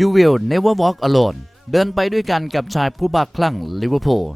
You will never walk alone เดินไปด้วยกันกับชายผู้บ้าคลั่งลิเวอร์พูล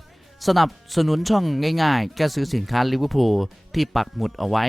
สนับสนุนช่องง่ายๆแค่ซื้อสินค้าลิเวอร์พูลที่ปักหมุดเอาไว้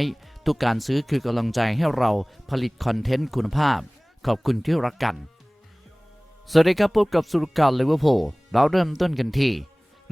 ทุกการซื้อคือกำลังใจให้เราผลิตคอนเทนต์คุณภาพ ขอบคุณที่รักกัน สวัสดีครับพบกับสุรการลิเวอร์พูลเราเริ่มต้นกันที่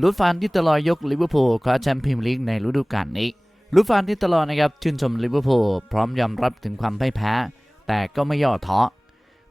ลูดฟานที่ตลอยยกลิเวอร์พูลคว้าแชมป์พรีเมียร์ลีกในฤดูกาลนี้ลูดฟานที่ตลอดนะครับชื่นชมลิเวอร์พูลพร้อมยอมรับถึงความพ่ายแพ้ แต่ก็ไม่ย่อท้อ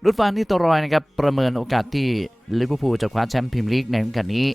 ลูดฟานที่ตลอยนะครับประเมินโอกาสที่ลิเวอร์พูลจะคว้าแชมป์พรีเมียร์ลีกในฤดูกาลนี้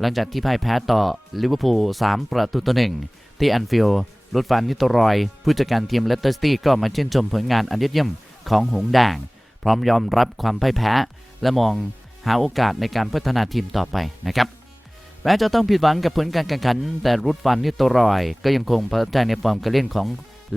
หลังจากที่พ่ายแพ้ต่อลิเวอร์พูล3ประตูต่อหนึ่งที่แอนฟิลด์ลูดฟานนิโตรอย ผู้จัดการทีมเลสเตอร์ซิตี้ก็มาชื่นชมผลงานอันยอดเยี่ยมของหงส์แดงพร้อมยอมรับความพ่ายแพ้ และมองหาโอกาสในการพัฒนาทีมต่อไปนะครับแม้จะต้องผิดหวังกับผลการแข่งขัน แต่รุดฟันนิโตรอย ก็ยังคงประทับใจในฟอร์มการเล่นของ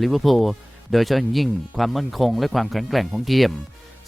ลิเวอร์พูลโดยเฉพาะยิ่งความมั่นคงและความแข็งแกร่งของทีม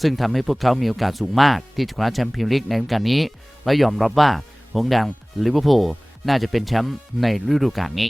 ซึ่งทำให้พวกเขามีโอกาสสูงมาก ที่จะคว้าแชมป์พรีเมียร์ลีกในฤดูกาลนี้ และยอมรับว่าหงส์แดงลิเวอร์พูลน่าจะเป็นแชมป์ในฤดูกาลนี้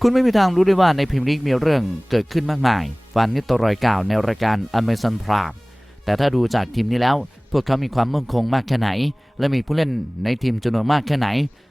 คุณไม่มีทางรู้ได้ว่าในพรีเมียร์ลีกมีเรื่องเกิดขึ้นมากมายฟันนิโตรอยกล่าวในรายการ Amazon Prime แต่ถ้าดูจากทีมนี้แล้ว พวกเขามีความมั่นคงมากแค่ไหน และมีผู้เล่นในทีมจำนวนมากแค่ไหน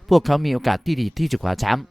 พวกเขามีโอกาสที่ดีที่จะคว้าแชมป์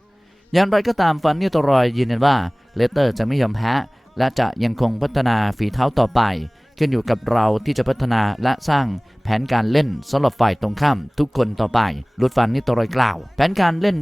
อย่างไรก็ตามฟันนิโตรอยยืนยันว่าเลสเตอร์จะไม่ยอมแพ้และจะยังคงพัฒนาฝีเท้าต่อไป ขึ้นอยู่กับเราที่จะพัฒนาและสร้างแผนการเล่นสำหรับฝ่ายตรงข้ามทุกคนต่อไปลุดฟันนิโตรอยกล่าว แผนการเล่น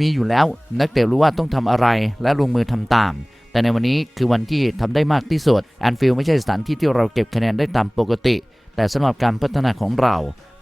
มีอยู่แล้ว นักเตะรู้ว่าต้องทำอะไรและลงมือทำตาม แต่ในวันนี้คือวันที่ทำได้มากที่สุดแอนฟิลไม่ใช่สถานที่ที่เราเก็บคะแนนได้ตามปกติ แต่สำหรับการพัฒนาของเรา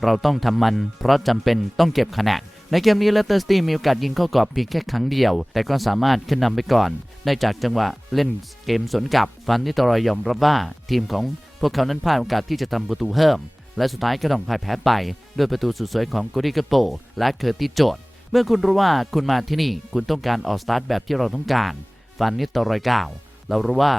เราต้องทำมัน เพราะจำเป็นต้องเก็บคะแนน ในเกมนี้เลสเตอร์สตีมีโอกาสยิงเข้ากรอบเพียงแค่ครั้งเดียว แต่ก็สามารถขึ้นนำไปก่อน ได้จากจังหวะเล่นเกมสวนกลับ ฟันที่ตรอยยอมรับว่าทีมของพวกเขานั้นพลาดโอกาสที่จะทำประตูเพิ่ม และสุดท้ายก็ต้องพ่ายแพ้ไป ด้วยประตูสุดสวยของโกดิกโป และเคอร์ติโจดเมื่อคุณรู้ว่าคุณมาที่นี่คุณต้องการออกสตาร์ทแบบที่เราต้องการ ฟันนิตรอยกล่าวเรารู้ว่า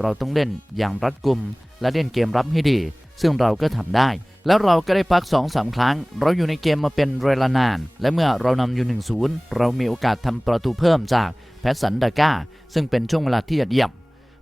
เราต้องเล่นอย่างรัดกุม และเล่นเกมรับให้ดี ซึ่งเราก็ทำได้ แล้วเราก็ได้พัก2-3ครั้ง เราอยู่ในเกมมาเป็นเวลานาน และเมื่อเรานำอยู่ 1-0 เรามีโอกาสทำประตูเพิ่มจากแพทสันดาก้า ซึ่งเป็นช่วงเวลาที่ยอดเยี่ยม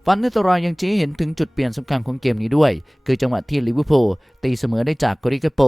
ฟันนิตรอยยังชี้เห็นถึงจุดเปลี่ยนสำคัญของเกมนี้ด้วย คือจังหวะที่ลิเวอร์พูลตีเสมอได้จากกริกโป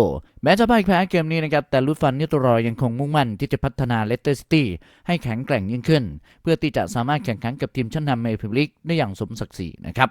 แม้จะพ่ายแพ้เกมนี้นะครับ แต่ลุดฟันนิตรอยยังคงมุ่งมั่นที่จะพัฒนาเลสเตอร์ซิตี้ให้แข็งแกร่งยิ่งขึ้น เพื่อที่จะสามารถแข่งขันกับทีมชั้นนำในพรีเมียร์ลีกได้อย่างสมศักดิ์ศรีนะครับ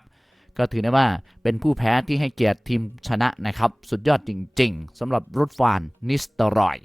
ก็ถือได้ว่าเป็นผู้แพ้ที่ให้เกียรติทีมชนะนะครับ สุดยอดจริง ๆสำหรับรุดฟานนิสตรอย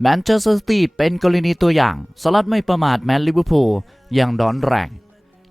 แมนเชสเตอร์ซิตี้เป็นกรณีตัวอย่างสลัดไม่ประมาทแมนลิเวอร์พูลยังดอนแรง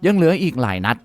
ยังเหลืออีกหลายนัด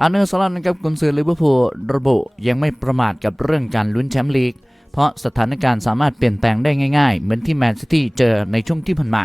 อาร์เนอร์สลัดนะครับกุนซือลิเวอร์พูลระบุยังไม่ประมาทกับเรื่องการลุ้นแชมป์ลีกเพราะสถานการณ์สามารถเปลี่ยนแปลงได้ง่ายๆ เหมือนที่แมนซิตี้เจอในช่วงที่ผ่านมา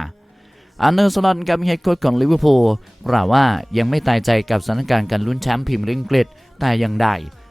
อาร์เนอร์สลอนกับเฮดโค้ชของลิเวอร์พูลกล่าวว่ายังไม่ตายใจกับสถานการณ์การลุ้นแชมป์พรีเมียร์ลีกอังกฤษแต่อยังใด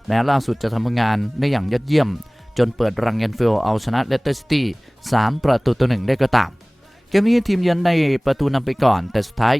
แม้ล่าสุดจะทำงานได้อย่างยอดเยี่ยม จนเปิดรังแอนฟิลเอาชนะเลสเตอร์ซิตี้3ประตูต่อหนึ่งได้ก็ตาม เกมนี้ทีมเยือนได้ประตูนำไปก่อน แต่สุดท้าย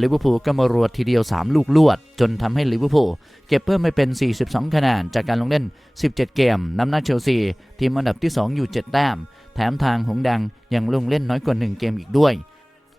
ลิเวอร์พูลก็มารวดทีเดียว 3 ลูกลวด จนทำให้ลิเวอร์พูลเก็บเพิ่มไปเป็น 42 คะแนนจากการลงเล่น 17 เกมนำหน้าเชลซี ทีมอันดับที่ 2 อยู่ 7 แต้ม แถมทางหงส์แดงยังลงเล่นน้อยกว่า 1 เกมอีกด้วย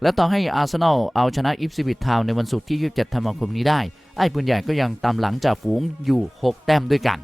และต่อให้อาร์เซนอลเอาชนะอิฟซิบิททาวในวันศุกร์ที่ 27 ธันวาคมนี้ได้ ไอ้ปุนใหญ่ก็ยังตามหลังจากฝูงอยู่ 6 แต้มด้วยกัน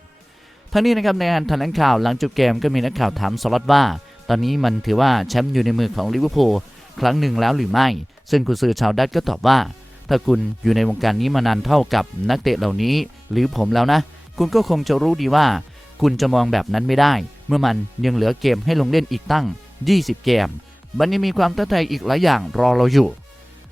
ทั้งนี้นะครับในงานแถลงข่าวหลังจบเกมก็มีนักข่าวถามสล็อตว่า ตอนนี้มันถือว่าแชมป์อยู่ในมือของลิเวอร์พูลครั้งหนึ่งแล้วหรือไม่ ซึ่งคุณซื้อชาวดัตก็ตอบว่า ถ้าคุณอยู่ในวงการนี้มานานเท่ากับนักเตะเหล่านี้ หรือผมแล้วนะ คุณก็คงจะรู้ดีว่า คุณจะมองแบบนั้นไม่ได้ เมื่อมันยังเหลือเกมให้ลงเล่นอีกตั้ง 20 เกม มันยังมีความท้าทายอีกหลายอย่างรอเราอยู่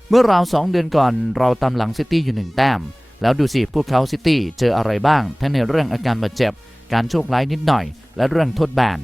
เมื่อราว2เดือนก่อนเราตามหลังซิตี้อยู่หนึ่งแต้ม แล้วดูสิพวกเขาซิตี้เจออะไรบ้าง ทั้งในเรื่องอาการบาดเจ็บ การโชคร้ายนิดหน่อย และเรื่องโทษแบน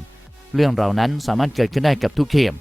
เรื่องเหล่านั้นสามารถเกิดขึ้นได้กับทุกทีม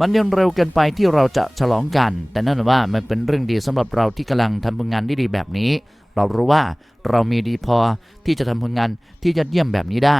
มันยังเร็วเกินไปที่เราจะฉลองกัน แต่นั่นว่ามันเป็นเรื่องดีสำหรับเราที่กำลังทำผลงานได้ดีแบบนี้ เรารู้ว่าเรามีดีพอที่จะทำผลงานที่ยอดเยี่ยมแบบนี้ได้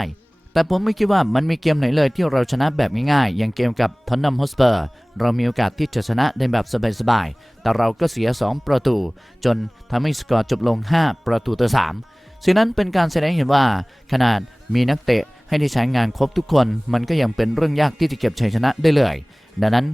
แต่ผมไม่คิดว่ามันมีเกมไหนเลยที่เราชนะแบบง่ายๆ อย่างเกมกับทอนนัมฮอสเปอร์ เรามีโอกาสที่จะชนะได้แบบสบายๆ แต่เราก็เสีย 2 ประตู จนทำให้สกอร์จบลง 5 ประตูต่อ3สิ่งนั้นเป็นการแสดงเห็นว่า ขนาดมีนักเตะให้ได้ใช้งานครบทุกคน มันก็ยังเป็นเรื่องยากที่จะเก็บชัยชนะได้เลย ดังนั้น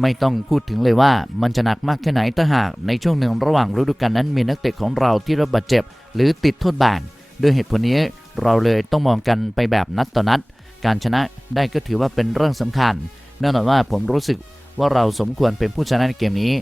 ไม่ต้องพูดถึงเลยว่ามันจะหนักมากแค่ไหนถ้าหากในช่วงหนึ่งระหว่างฤดูกาลนั้นมีนักเตะของเราที่รับบาดเจ็บ หรือติดโทษบาน ด้วยเหตุผลนี้เราเลยต้องมองกันไปแบบนัดต่อนัด การชนะได้ก็ถือว่าเป็นเรื่องสำคัญ แน่นอนว่าผมรู้สึกว่าเราสมควรเป็นผู้ชนะในเกมนี้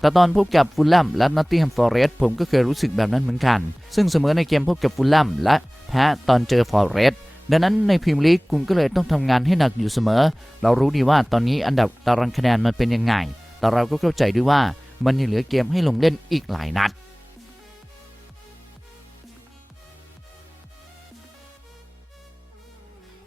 แต่ตอนพบกับฟูลแลมและนอตติแฮมฟอร์เรสผมก็เคยรู้สึกแบบนั้นเหมือนกัน ซึ่งเสมอในเกมพบกับฟูลแลมและแพ้ตอนเจอฟอร์เรสดังนั้นในพรีเมียร์ลีกคุณก็เลยต้องทำงานให้หนักอยู่เสมอ เรารู้ดีว่าตอนนี้อันดับตารางคะแนนมันเป็นยังไง แต่เราก็เข้าใจด้วยว่ามันยังเหลือเกมให้ลงเล่นอีกหลายนัด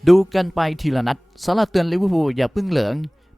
ดูกันไปทีละนัดสาระเตือนลิเวอร์พูลอย่าพิ่งเหลือง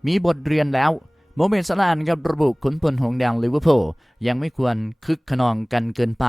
มีบทเรียนแล้ว โมเมนต์สลานกับระบุขุนพลหงแดงลิเวอร์พูลยังไม่ควรคึกขนองกันเกินไป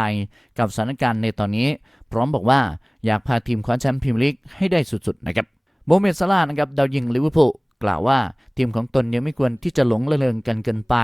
กับสถานการณ์ในตอนนี้ พร้อมบอกว่าอยากพาทีมคว้าแชมป์พรีเมียร์ลีกให้ได้สุดๆนะครับโมเมนต์สลานะครับดาวยิงลิเวอร์พูลกล่าวว่าทีมของตนยังไม่ควรที่จะหลงระเริงกันเกินไป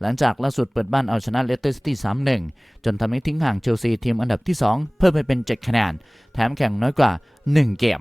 หลังจากล่าสุดเปิดบ้านเอาชนะเลสเตอร์ซิตี้ 3-1 จนทำให้ทิ้งห่างเชลซีทีมอันดับที่ 2 เพิ่มไปเป็น 7 คะแนน แถมแข่งน้อยกว่า 1 เกม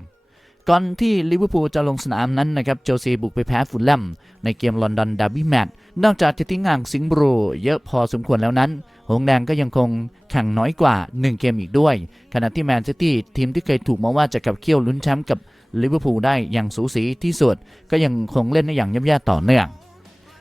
ก่อนที่ลิเวอร์พูลจะลงสนามนั้นนะครับเชลซีบุกไปแพ้ฟูลแลมในเกมลอนดอนดาร์บี้แมตช์นอกจากจะทิ้งห่างสิงห์บรูเยอะพอสมควรแล้วนั้น หงส์แดงก็ยังคงแข่งน้อยกว่า 1 เกมอีกด้วย ขณะที่แมนซิตี้ทีมที่เคยถูกมองว่าจะกับเคี่ยวลุ้นแชมป์กับลิเวอร์พูลได้อย่างสูสีที่สุด ก็ยังคงเล่นได้อย่างย่ำแย่ต่อเนื่อง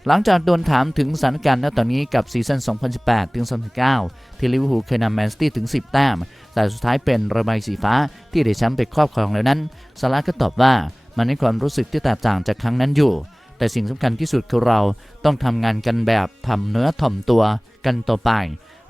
หลังจากโดนถามถึงสถานการณ์ณตอนนี้กับซีซั่น 2018 ถึง 2019 ที่ลิเวอร์พูลเคยนำแมนซิตี้ถึง 10 แต้ม แต่สุดท้ายเป็นระบายสีฟ้าที่ได้แชมป์ไปครอบครองแล้วนั้นซาร่าก็ตอบว่ามันให้ความรู้สึกที่แตกต่างจากครั้งนั้นอยู่ แต่สิ่งสำคัญที่สุดคือเราต้องทำงานกันแบบทำเนื้อถ่อมตัวกันต่อไป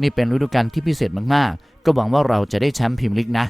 นี่เป็นฤดูกาลที่พิเศษมากๆ ก็หวังว่าเราจะได้แชมป์พรีเมียร์ลีกนะ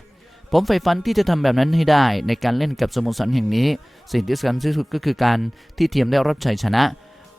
ผมใฝ่ฝันที่จะทำแบบนั้นให้ได้ในการเล่นกับสโมสรแห่งนี้ สิ่งที่สำคัญที่สุดก็คือการที่ทีมได้รับชัยชนะ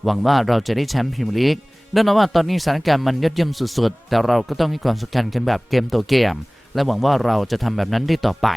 หวังว่าเราจะได้แชมป์พรีเมียร์ลีกแน่นอนว่าตอนนี้สถานการณ์มันยอดเยี่ยมสุดๆ แต่เราก็ต้องให้ความสำคัญกันแบบเกมต่อเกม และหวังว่าเราจะทำแบบนั้นได้ต่อไป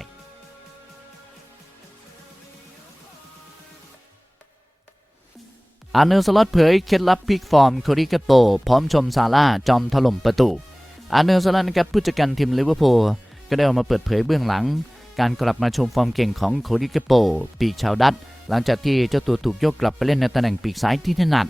อาร์เนลสล็อตเผยเคล็ดลับพิกฟอร์มโคดิกาโต พร้อมชมซาร่าจอมถล่มประตู อาร์เนลสล็อตนะครับผู้จัดการทีมลิเวอร์พูลก็ได้ออกมาเปิดเผยเบื้องหลัง การกลับมาชมฟอร์มเก่งของโคดิกาโปปีกชาวดัตช์ หลังจากที่เจ้าตัวถูกยกกลับไปเล่นในตำแหน่งปีกซ้ายที่ถนัด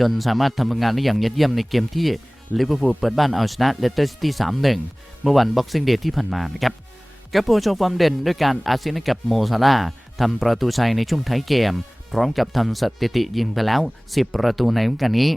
จนสามารถทำงานได้อย่างยอดเยี่ยมในเกมที่ลิเวอร์พูลเปิดบ้านเอาชนะเลสเตอร์ซิตี้ 3-1 เมื่อวันบ็อกซิ่งเดย์ที่ผ่านมานะครับกาโปโชว์ฟอร์มเด่นด้วยการอาซิสต์กับโมซาลาทำประตูชัยในช่วงท้ายเกม พร้อมกับทำสถิติยิงไปแล้ว 10 ประตูในฤดูกาลนี้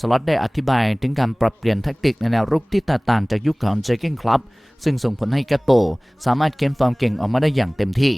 สล็อตได้อธิบายถึงการปรับเปลี่ยนแทคติกในแนวรุกที่แตกต่างจากยุคของเจเกนคลับซึ่งส่งผลให้กาโปสามารถเค้นฟอร์มเก่งออกมาได้อย่างเต็มที่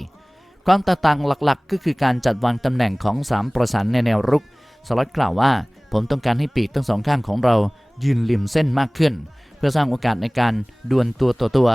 ความแตกต่างหลักๆ ก็คือการจัดวางตำแหน่งของ 3 ประสานในแนวรุก สล็อตกล่าวว่า ผมต้องการให้ปีกทั้งสองข้างของเรายืนริมเส้นมากขึ้น เพื่อสร้างโอกาสในการดวลตัวต่อตัว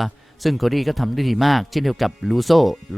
ซึ่งโคดี้ก็ทำได้ดีมาก เช่นเดียวกับลูโซ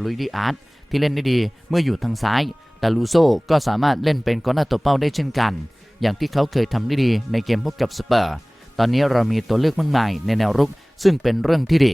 ลุยดีอาร์ตที่เล่นได้ดีเมื่ออยู่ทางซ้าย แต่ลูโซก็สามารถเล่นเป็นกองหน้าตัวเป้าได้เช่นกัน อย่างที่เขาเคยทำได้ดีในเกมพบกับสเปอร์ ตอนนี้เรามีตัวเลือกมากมายในแนวรุก ซึ่งเป็นเรื่องที่ดี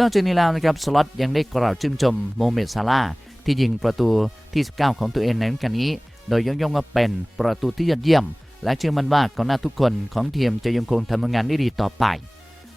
นอกจากนี้แล้วนะครับสล็อตยังได้กล่าวชื่นชมโมเมดซาร่าที่ยิงประตูที่ 19 ของตัวเองในฤดูกาลนี้ โดยยกย่องว่าเป็นประตูที่ยอดเยี่ยม และเชื่อมั่นว่ากองหน้าทุกคนของทีมจะยังคงทำงานได้ดีต่อไป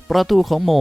ประตูของโม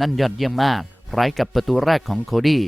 นั่นยอดเยี่ยมมากคล้กับประตูแรกของโคดี้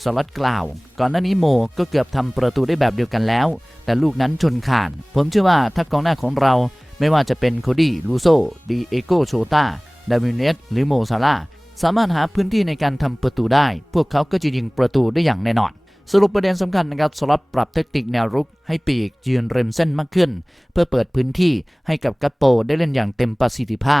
สล็อตกล่าว ก่อนหน้านี้โมก็เกือบทำประตูได้แบบเดียวกันแล้ว แต่ลูกนั้นชนคาน ผมเชื่อว่าถ้ากองหน้าของเราไม่ว่าจะเป็นโคดี้ลูโซดีเอโกโชตาดาวิเนสหรือโมซาร่า สามารถหาพื้นที่ในการทำประตูได้ พวกเขาก็จะยิงประตูได้อย่างแน่นอน สรุปประเด็นสำคัญนะครับสล็อตปรับเทคนิคแนวรุกให้ปีกยืนเริมเส้นมากขึ้น เพื่อเปิดพื้นที่ให้กับกัปโปได้เล่นอย่างเต็มประสิทธิภา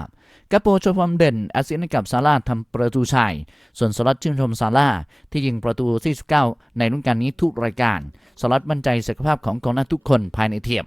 พกัปโปโชว์ความเด่นแอสซิสต์ให้กับซาร่าทำประตูชัย ส่วนสล็อตชื่นชมซาร่าที่ยิงประตูที่19ในรุ่นการนี้ทุกรายการ สล็อตมั่นใจศักยภาพของกองหน้าทุกคนภายในทีม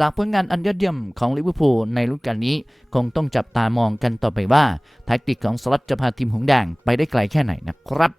จากผลงานอันยอดเยี่ยมของลิเวอร์พูลในฤดูกาลนี้ คงต้องจับตามองกันต่อไปว่าแท็กติกของสล็อตจะพาทีมหงแดงไปได้ไกลแค่ไหนนะครับ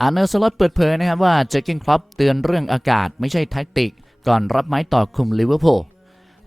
อาร์เนอร์สล็อตเปิดเผยนะครับว่าเจอเกนคลับเตือนเรื่องอากาศไม่ใช่แท็กติก ก่อนรับไม้ต่อคุมลิเวอร์พูล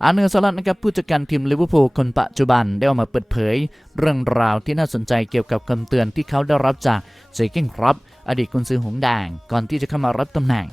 อาเนอร์สล็อตนะครับผู้จัดการทีมลิเวอร์พูลคนปัจจุบันได้ออกมาเปิดเผย เรื่องราวที่น่าสนใจเกี่ยวกับคำเตือนที่เขาได้รับจากเจอร์เกนคลับอดีตกุนซือหงแดงก่อนที่จะเข้ามารับตำแหน่ง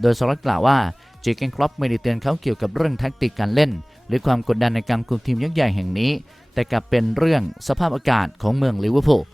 โดยสล็อตกล่าวว่าเจเกนคลับไม่ได้เตือนเขาเกี่ยวกับเรื่องแท็กติกการเล่น หรือความกดดันในการคุมทีมยักษ์ใหญ่แห่งนี้ แต่กลับเป็นเรื่องสภาพอากาศของเมืองลิเวอร์พูล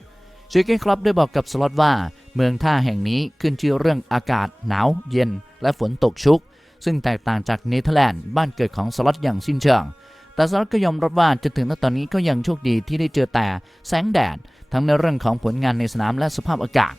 เชคเก้นครับได้บอกกับสล็อตว่า เมืองท่าแห่งนี้ขึ้นชื่อเรื่องอากาศหนาวเย็น และฝนตกชุก ซึ่งแตกต่างจากเนเธอร์แลนด์บ้านเกิดของสล็อตอย่างสิ้นเชิง แต่สล็อตก็ยอมรับว่าจนถึงตอนนี้ก็ยังโชคดีที่ได้เจอแต่แสงแดด ทั้งในเรื่องของผลงานในสนามและสภาพอากาศ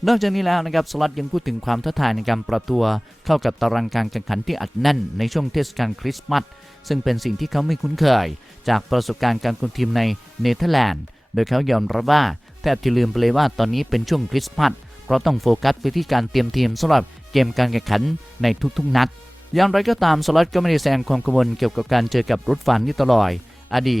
นอกจากนี้แล้วนะครับสล็อตยังพูดถึงความท้าทายในการปรับตัว เข้ากับตารางการแข่งขันที่อัดแน่นในช่วงเทศกาลคริสต์มาส ซึ่งเป็นสิ่งที่เขาไม่คุ้นเคย จากประสบการณ์การคุมทีมในเนเธอร์แลนด์ โดยเขายอมรับว่าแทบจะลืมไปเลยว่าตอนนี้เป็นช่วงคริสต์มาสเพราะต้องโฟกัสไปที่การเตรียมทีมสำหรับ เกมการแข่งขันในทุกๆ นัด อย่างไรก็ตามสล็อตก็ไม่ได้แสดงความกังวลเกี่ยวกับการเจอกับรุดฟันนิตลอย อดี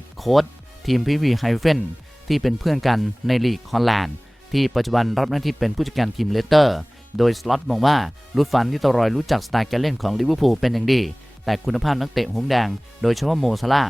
ตโค้ชทีมพีวีไฮเฟนที่เป็นเพื่อนกันในลีกฮอลแลนด์ที่ปัจจุบันรับหน้าที่เป็นผู้จัดการทีมเลสเตอร์ โดยสล็อตมองว่ารุดฟันนิตลอยรู้จักสไตล์การเล่นของลิเวอร์พูลเป็นอย่างดี แต่คุณภาพนักเตะหงแดง โดยเฉพาะโมซาลา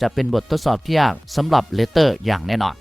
จะเป็นบททดสอบที่ยากสำหรับเลสเตอร์อย่างแน่นอน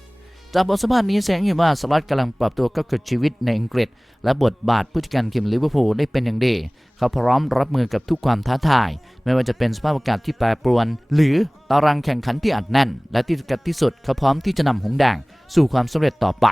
จากบทสัมภาษณ์นี้แสดงเห็นว่าสล็อตกำลังปรับตัวเข้ากับชีวิตในอังกฤษ และบทบาทผู้จัดการทีมลิเวอร์พูลได้เป็นอย่างดี เขาพร้อมรับมือกับทุกความท้าทาย ไม่ว่าจะเป็นสภาพอากาศที่แปรปรวน หรือตารางแข่งขันที่อัดแน่น และที่สำคัญที่สุดเขาพร้อมที่จะนำหงแดงสู่ความสำเร็จต่อไป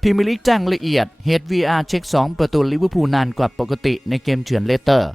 พรีเมียร์ลีกแจ้งละเอียดเหตุ VR เช็ค 2 ประตูลิเวอร์พูลนานกว่าปกติในเกมเฉือนเลสเตอร์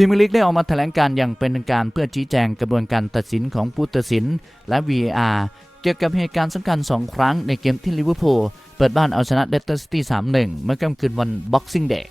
พรีเมียร์ลีกได้ออกมาแถลงการอย่างเป็นทางการเพื่อชี้แจงกระบวนการตัดสินของผู้ตัดสินและ VAR เกี่ยวกับเหตุการณ์สำคัญ 2 ครั้งในเกมที่ลิเวอร์พูลเปิดบ้านเอาชนะเลสเตอร์ซิตี้ 3-1 เมื่อค่ำคืนวัน Boxing Day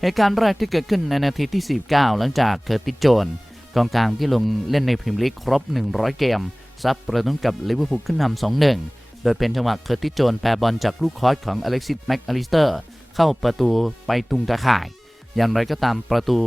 เหตุการณ์แรกที่เกิดขึ้นในนาทีที่ 49 หลังจากเคอร์ติโจนกองกลางที่ลงเล่นในพรีเมียร์ลีกครบ 100 เกม ซับประตูกับลิเวอร์พูลขึ้นนำ2-1 โดยเป็นจังหวะเคอร์ติโจนแปรบอลจากลูกคอร์สของอเล็กซิสแม็กอลิสเตอร์เข้าประตูไปตุงตะข่าย อย่างไรก็ตามประตู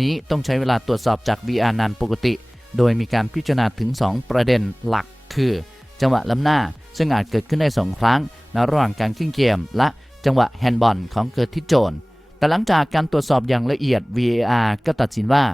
นี้ต้องใช้เวลาตรวจสอบจาก VR นานปกติ โดยมีการพิจารณาถึง 2 ประเด็นหลัก คือ จังหวะล้ำหน้า ซึ่งอาจเกิดขึ้นได้ 2 ครั้งในระหว่างการขึ้นเกม และจังหวะแฮนด์บอลของเกิดทิสโจนแต่หลังจากการตรวจสอบอย่างละเอียด VAR ก็ตัดสินว่า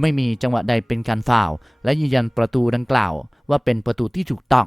ไม่มีจังหวะใดเป็นการฟาว และยืนยันประตูดังกล่าว ว่าเป็นประตูที่ถูกต้อง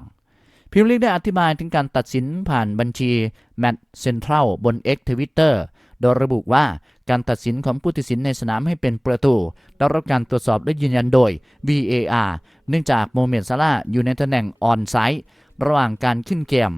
พิมลีกได้อธิบายถึงการตัดสินผ่านบัญชีแมตเซ็นทรัลบน X Twitter โดยระบุว่า การตัดสินของผู้ตัดสินในสนามให้เป็นประตูได้รับการตรวจสอบและยืนยันโดย VAR เนื่องจากโมเมนต์ซาร่าอยู่ในตำแหน่งออนไซต์ระหว่างการขึ้นเกม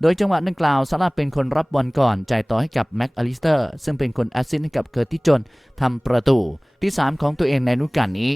โดยจังหวะดังกล่าวซาร่าเป็นคนรับบอลก่อน จ่ายต่อให้กับแม็กอลิสเตอร์ซึ่งเป็นคนแอสซิสต์ให้กับเกิร์ติจนทำประตูที่ 3 ของตัวเองในฤดูกาลนี้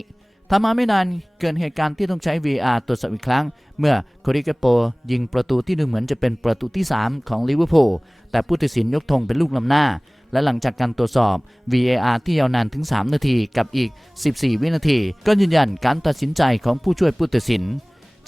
ทำมาไม่นานเกิดเหตุการณ์ที่ต้องใช้ VR ตรวจสอบอีกครั้ง เมื่อโคริกโปยิงประตูที่ดูเหมือนจะเป็นประตูที่ 3 ของลิเวอร์พูลแต่ผู้ตัดสินยกธงเป็นลูกลำหน้า และหลังจากการตรวจสอบ VAR ที่ยาวนานถึง 3 นาทีกับอีก 14 วินาที ก็ยืนยันการตัดสินใจของผู้ช่วยผู้ตัดสิน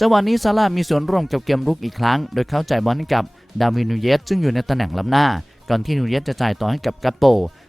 จังหวะนี้ซาร่ามีส่วนร่วมกับเกมรุกอีกครั้ง โดยเข้าจ่ายบอลให้กับดาวินูเยสซึ่งอยู่ในตำแหน่งล้ำหน้า ก่อนที่นูเยสจะจ่ายต่อให้กับกัปโป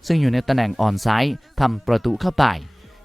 ซึ่งอยู่ในตำแหน่งออนไซด์ทำประตูเข้าไป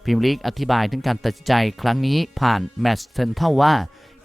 พรีเมียร์ลีกอธิบายถึงการตัดสินใจครั้งนี้ผ่านแมตช์เซนเท่าว่า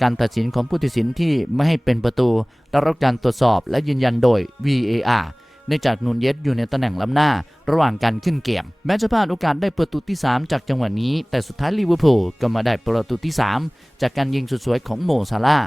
การตัดสินของผู้ตัดสินที่ไม่ให้เป็นประตูได้รับการตรวจสอบและยืนยันโดย VAR เนื่องจากนูนเยสอยู่ในตำแหน่งล้ำหน้า ระหว่างการขึ้นเกม แม้จะพลาดโอกาสได้ประตูที่ 3 จากจังหวะนี้ แต่สุดท้ายลิเวอร์พูลก็มาได้ประตูที่ 3 จากการยิงสุดสวยของโมซาลา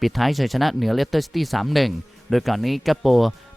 ปิดท้ายชัยชนะเหนือเลสเตอร์ซิตี้3-1 โดยก่อนนี้กาโป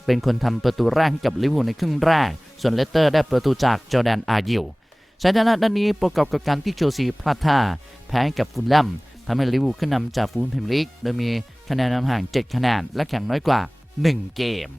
เป็นคนทำประตูแรกให้กับลิเวอร์พูลในครึ่งแรก ส่วนเลสเตอร์ได้ประตูจากจอร์แดนอายิวชัยชนะด้านนี้ประกอบกับการที่เชลซีพลาดท่า แพ้กับฟูลแลมทำให้ลิเวอร์พูลขึ้นนำจากฟูลพรีเมียร์ลีกโดยมีคะแนนนำห่าง 7 คะแนนและแข่งน้อยกว่า 1 เกม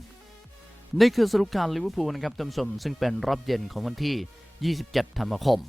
นี่คือสรุปการลิเวอร์พูลนะครับท่านผู้ชมซึ่งเป็นรอบเย็นของวันที่ 27 ธันวาคม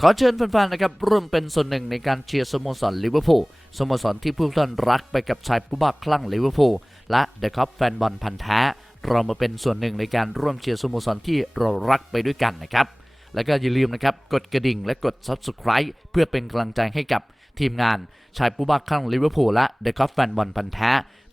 ขอเชิญแฟนๆนะครับร่วมเป็นส่วนหนึ่งในการเชียร์สโมสรลิเวอร์พูลสโมสรที่ผู้ท่านรักไปกับชายผู้บ้าคลั่งลิเวอร์พูลและเดอะคัพแฟนบอลพันธ์แท้ เรามาเป็นส่วนหนึ่งในการร่วมเชียร์สโมสรที่เรารักไปด้วยกันนะครับแล้วก็อย่าลืมนะครับกดกระดิ่งและกด Subscribe เพื่อเป็นกำลังใจให้กับทีมงานชายผู้บ้าคลั่งลิเวอร์พูลและเดอะคัพแฟนบอลพันธ์แท้